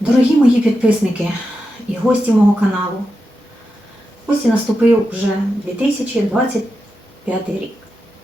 Дорогі мої підписники і гості мого каналу, ось і наступив вже 2025 рік,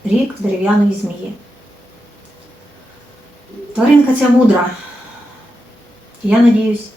рік дерев'яної змії. Тваринка ця мудра. Я надіюсь,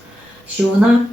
що вона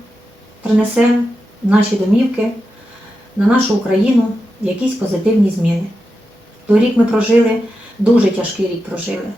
принесе в наші домівки, на нашу Україну якісь позитивні зміни. Той рік ми прожили, дуже тяжкий рік прожили.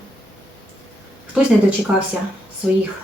Хтось не дочекався своїх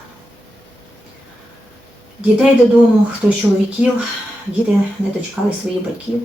дітей додому, хтось чоловіків, діти не дочекали своїх батьків.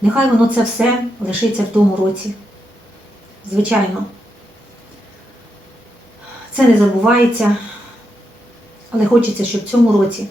Нехай воно це все лишиться в тому році. Звичайно, це не забувається, але хочеться, щоб в цьому році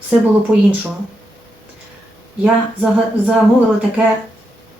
все було по-іншому. Я замовила таке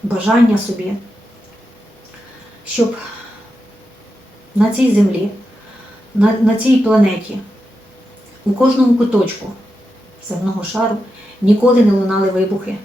бажання собі, щоб на цій землі, на, на цій планеті, у кожному куточку земного шару ніколи не лунали вибухи.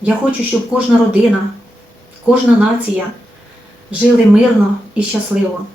Я хочу, щоб кожна родина, кожна нація жили мирно і щасливо,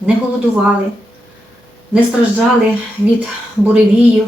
не голодували, не страждали від буревіїв,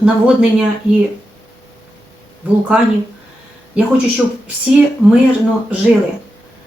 наводнення і вулканів. Я хочу, щоб всі мирно жили.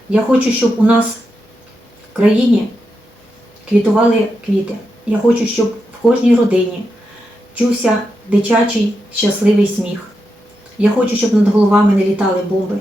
Я хочу, щоб у нас в країні квітували квіти. Я хочу, щоб в кожній родині чувся дитячий щасливий сміх. Я хочу, щоб над головами не літали бомби.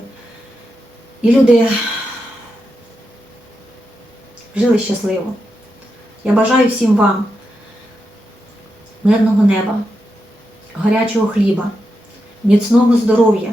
І люди жили щасливо. Я бажаю всім вам мирного неба, гарячого хліба, міцного здоров'я,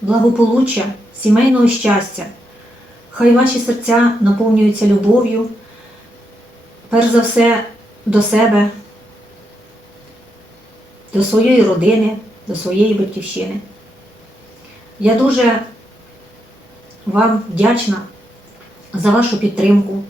благополуччя, сімейного щастя. Хай ваші серця наповнюються любов'ю, перш за все до себе, до своєї родини, до своєї батьківщини. Я дуже вам вдячна за вашу підтримку.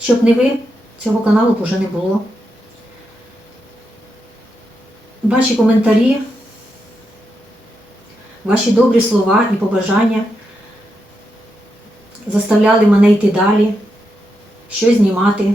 Щоб не ви, цього каналу б уже не було. Ваші коментарі, ваші добрі слова і побажання заставляли мене йти далі, щось знімати.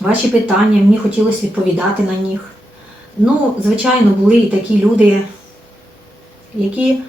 Ваші питання, мені хотілося відповідати на них. Ну, звичайно, були і такі люди, які,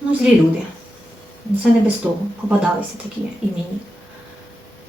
ну, злі люди. Це не без того. Попадалися такі і мені.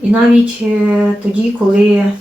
І навіть е, тоді, коли,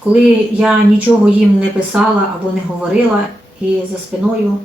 коли я нічого їм не писала або не говорила, і за спиною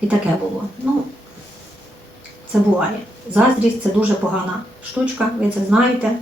і таке було. Ну, це буває. Заздрість це дуже погана штучка, ви це знаєте.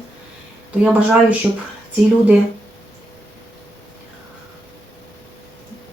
То я бажаю, щоб ці люди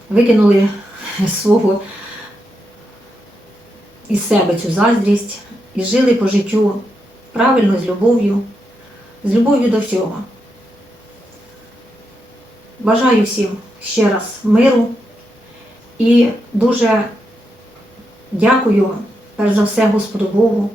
викинули свого із себе цю заздрість і жили по життю правильно, з любов'ю, з любов'ю до всього. Бажаю всім ще раз миру і дуже дякую, перш за все, Господу Богу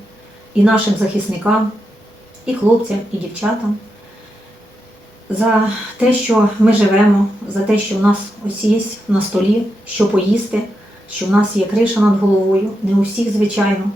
і нашим захисникам, і хлопцям, і дівчатам за те, що ми живемо, за те, що в нас ось є на столі, що поїсти, що в нас є криша над головою, не у всіх, звичайно.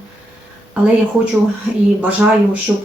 Але я хочу і бажаю, щоб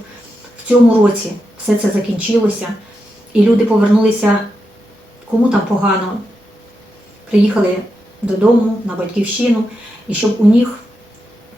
в цьому році все це закінчилося, і люди повернулися, кому там погано, приїхали додому на батьківщину, і щоб у них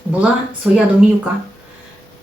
була своя домівка,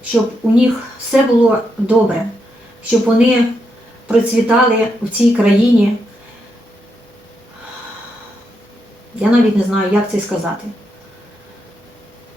щоб у них все було добре, щоб вони процвітали в цій країні. Я навіть не знаю, як це сказати.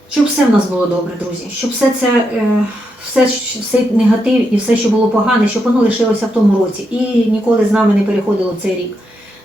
Щоб все в нас було добре, друзі, щоб все це, е, все, все негатив і все, що було погане, щоб воно лишилося в тому році і ніколи з нами не переходило цей рік.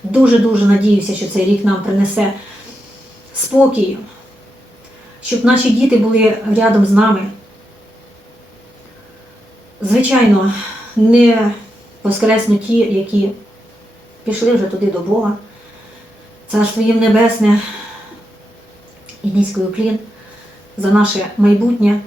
Дуже-дуже надіюся, що цей рік нам принесе спокій, щоб наші діти були рядом з нами. Звичайно, не воскреснуть ті, які пішли вже туди до Бога. Царство їм небесне і низький уклін за наше майбутнє.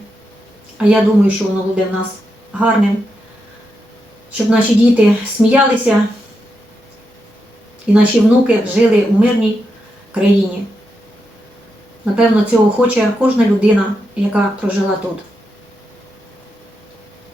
А я думаю, що воно буде в нас гарним, щоб наші діти сміялися і наші внуки жили у мирній країні. Напевно, цього хоче кожна людина, яка прожила тут.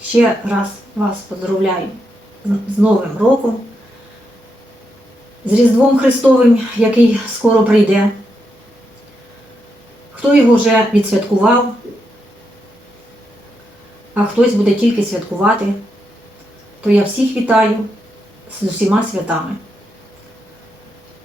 Ще раз вас поздравляю з- Новим роком, з Різдвом Христовим, який скоро прийде. Хто його вже відсвяткував, а хтось буде тільки святкувати, то я всіх вітаю з усіма святами.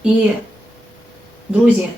І, друзі,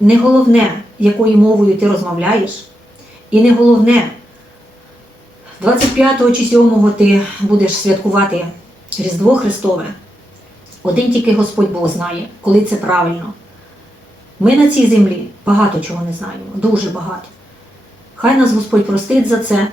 не головне, якою мовою ти розмовляєш, і не головне, 25 чи 7 ти будеш святкувати Різдво Христове. Один тільки Господь Бог знає, коли це правильно. Ми на цій землі багато чого не знаємо, дуже багато. Хай нас Господь простить за це,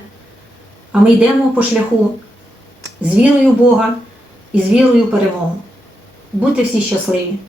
а ми йдемо по шляху з вірою Бога і з вірою в перемогу. Будьте всі щасливі!